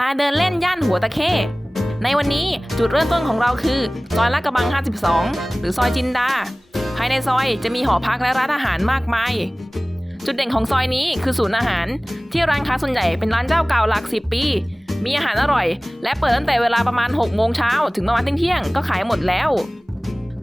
พาเดินเล่นย่านหัวตะเข้ในวันนี้จุดเริ่มต้นของเราคือ ซอยลาดกระบัง 52 หรือซอยจินดา ภายในซอยจะมีหอพักและร้านอาหารมากมาย จุดเด่นของซอยนี้คือศูนย์อาหาร ที่ร้านค้าส่วนใหญ่เป็นร้านเจ้าเก่าหลัก 10 ปี มีอาหารอร่อย และเปิดตั้งแต่เวลาประมาณ 6 โมงเช้าถึงประมาณเที่ยงก็ขายหมดแล้ว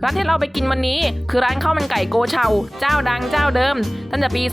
ร้านที่เราไปกินวันนี้คือร้านข้าวมันไก่โกเชาเจ้าดังเจ้าเดิม ตั้งแต่ปี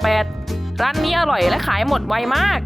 2518 ร้านนี้อร่อยและขายหมดไวมาก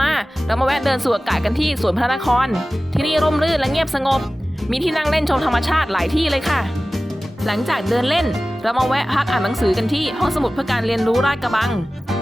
มา เรามาแวะเดินสวนอากาศกันที่สวนพระนคร ที่นี่ร่มรื่นและเงียบสงบ มีที่นั่งเล่นชมธรรมชาติหลายที่เลยค่ะ หลังจากเดินเล่น เรามาแวะพักอ่านหนังสือกันที่ห้องสมุดเพื่อการเรียนรู้ราชกระบัง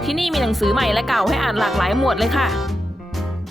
ที่นี่มีหนังสือใหม่และเก่าให้อ่านหลากหลายหมวดเลยค่ะ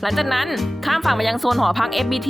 หลังจากนั้นข้ามฝั่งมายังโซนหอพัก FBT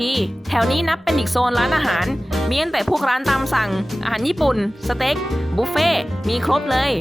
แถวนี้นับเป็นอีกโซนร้านอาหาร มีตั้งแต่พวกร้านตามสั่ง อาหารญี่ปุ่น สเต็กบุฟเฟ่ มีครบเลย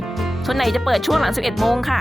ส่วนไหนจะเปิดช่วงหลัง 11 โมงค่ะ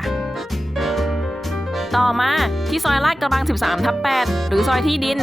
ต่อมาที่ซอยลาดกระบัง 13 ทับ 8 หรือซอยที่ดิน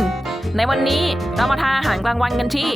ในวันนี้เรามาทานอาหารกลางวันกันที่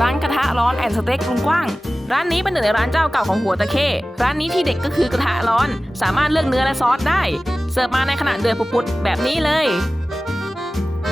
ร้านกระทะร้อนแอนสเต็กลุงกว้าง ร้านนี้เป็นหนึ่งในร้านเจ้าเก่าของหัวตะเข้ร้านนี้ที่เด็กก็คือกระทะร้อน สามารถเลือกเนื้อและซอสได้ เสิร์ฟมาในขณะเดือดปุดๆแบบนี้เลย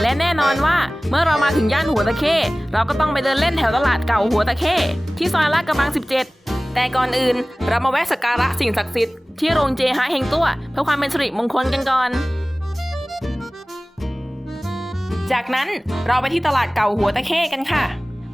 และแน่นอนว่าเมื่อเรามาถึงย่านหัวตะเข้เราก็ต้องไปเดินเล่นแถวตลาดเก่าหัวตะเข้ที่ซอยลาดกระบัง 17 แต่ก่อนอื่น เรามาแวะสักการะสิ่งศักดิ์สิทธิ์ที่โรงเจฮะเฮงตัวเพื่อความเป็นสิริมงคลกันก่อน จากนั้นเราไปที่ตลาดเก่าหัวตะเข้กันค่ะ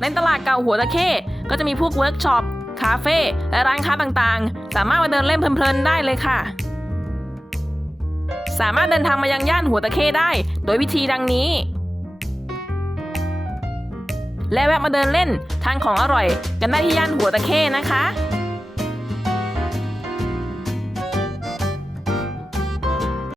ในตลาดเก่าหัวตะเข้ก็จะมีพวกเวิร์กช็อปคาเฟ่และร้านค้าต่างๆ สามารถมาเดินเล่นเพลินๆได้เลยค่ะ สามารถเดินทางมายังย่านหัวตะเข้ได้ โดยวิธีดังนี้ และแวะมาเดินเล่นทานของอร่อย กันได้ที่ย่านหัวตะเข้นะคะ